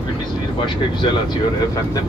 Kalbimiz bir başka güzel atıyor efendim.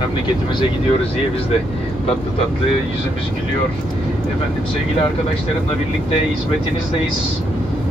Memleketimize gidiyoruz diye biz de tatlı tatlı yüzümüz gülüyor. Efendim sevgili arkadaşlarımla birlikte hizmetinizdeyiz.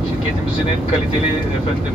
Şirketimizin en kaliteli efendim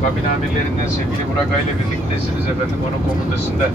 kabin amirlerinden sevgili Burak Ay'la birliktesiniz efendim. Onun komutasında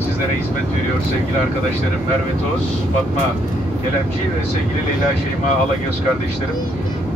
sizlere hizmet veriyor sevgili arkadaşlarım Merve Toz, Fatma Kelemci ve sevgili Leyla Şeyma Alagöz kardeşlerim.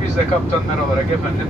Biz de kaptanlar olarak efendim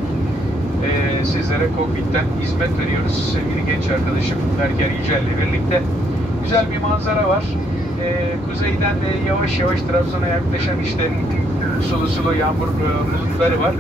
e, sizlere kokpitten hizmet veriyoruz. Sevgili genç arkadaşım Berker ile birlikte. Güzel bir manzara var. E, kuzeyden de yavaş yavaş Trabzon'a yaklaşan işte sulu sulu yağmur e, bulutları var.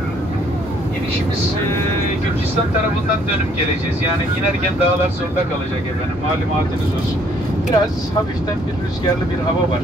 İnişimiz e, Gürcistan tarafından dönüp geleceğiz. Yani inerken dağlar zorunda kalacak efendim. Malumatınız olsun. Biraz hafiften bir rüzgarlı bir hava var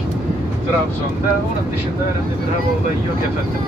Trabzon'da. Onun dışında herhangi bir hava olayı yok efendim.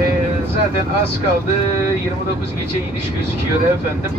E, zaten az kaldı. 29 gece iniş gözüküyor efendim.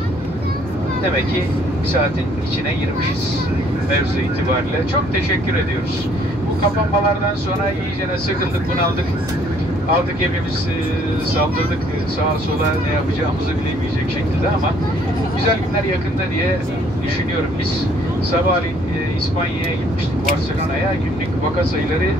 Demek ki bir saatin içine girmişiz mevzu itibariyle. Çok teşekkür ediyoruz. Bu kapanmalardan sonra iyicene sıkıldık, bunaldık. Aldık hepimiz e, saldırdık sağa sola ne yapacağımızı bilemeyecek şekilde ama güzel günler yakında diye düşünüyorum. Biz sabahleyin e, İspanya'ya gitmiştik, Barcelona'ya. Günlük vaka sayıları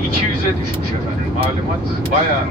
200'e düşmüş efendim. Malumat bayağı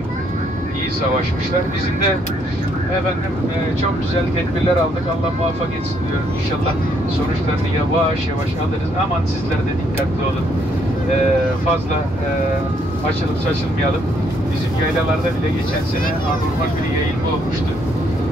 iyi savaşmışlar. Bizim de efendim e, çok güzel tedbirler aldık. Allah muvaffak etsin diyorum. İnşallah sonuçlarını yavaş yavaş alırız. Aman sizler de dikkatli olun. E, fazla e, açılıp saçılmayalım. Bizim yaylalarda bile geçen sene anormal bir yayılma olmuştu.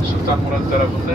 Sultan Murat tarafında.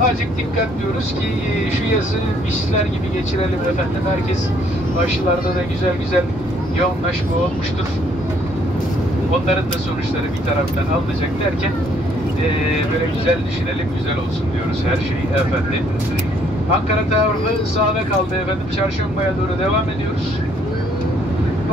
Azıcık dikkat diyoruz ki e, şu yazı misler gibi geçirelim efendim. Herkes aşılarda da güzel güzel yoğunlaşma olmuştur. Onların da sonuçları bir taraftan alınacak derken eee, böyle güzel düşünelim, güzel olsun diyoruz her şey efendim. Ankara tarafı sağda kaldı efendim. Çarşambaya doğru devam ediyoruz.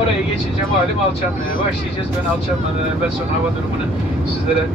Oraya geçince malum alçalmaya başlayacağız. Ben alçalmadan evvel son hava durumunu sizlere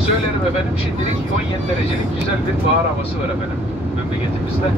söylerim efendim. Şimdilik 17 derecelik güzel bir bahar havası var efendim memleketimizde.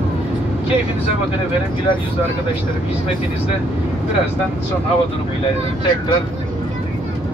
Keyfinize bakın efendim. Güler yüzlü arkadaşlarım hizmetinizde. Birazdan son hava durumuyla tekrar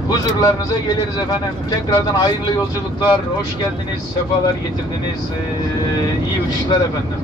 huzurlarınıza geliriz efendim. Tekrardan hayırlı yolculuklar. Hoş geldiniz. Sefalar getirdiniz. Ee, iyi uçuşlar efendim.